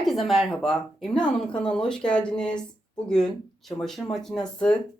Herkese merhaba. Emine Hanım kanalına hoş geldiniz. Bugün çamaşır makinesi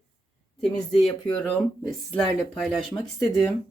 temizliği yapıyorum ve sizlerle paylaşmak istedim.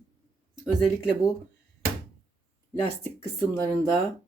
Özellikle bu lastik kısımlarında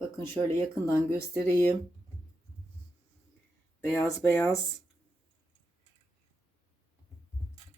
bakın şöyle yakından göstereyim. Beyaz beyaz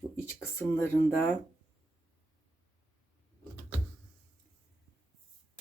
bu iç kısımlarında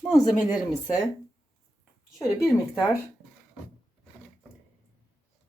malzemelerim ise şöyle bir miktar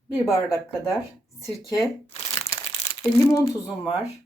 bir bardak kadar sirke ve limon tuzum var.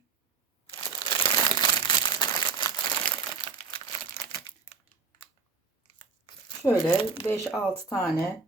Şöyle 5-6 tane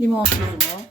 limon tuzumu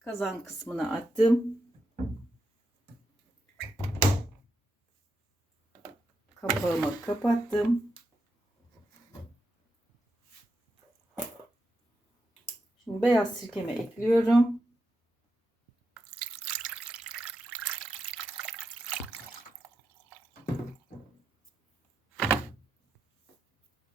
kazan kısmına attım. Kapağımı kapattım. Şimdi beyaz sirkemi ekliyorum.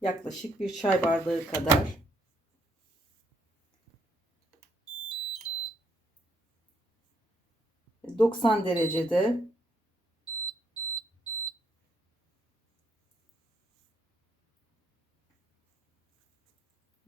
Yaklaşık bir çay bardağı kadar. ...90 derecede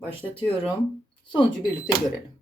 başlatıyorum. Sonucu birlikte görelim.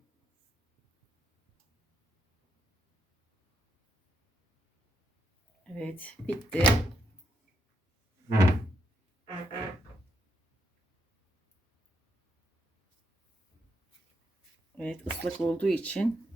Evet, bitti. Evet, ıslak olduğu için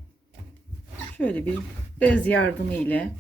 şöyle bir bez yardımı ile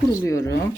kuruluyorum.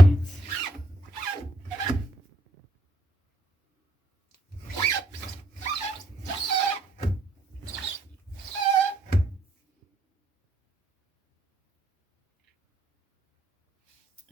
Evet.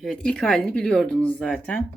Evet ilk halini biliyordunuz zaten.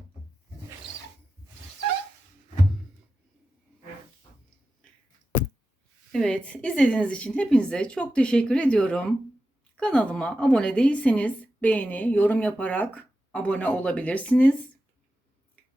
Evet izlediğiniz için hepinize çok teşekkür ediyorum. Kanalıma abone değilseniz beğeni, yorum yaparak abone olabilirsiniz.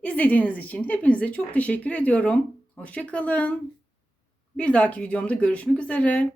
İzlediğiniz için hepinize çok teşekkür ediyorum. Hoşçakalın. Bir dahaki videomda görüşmek üzere.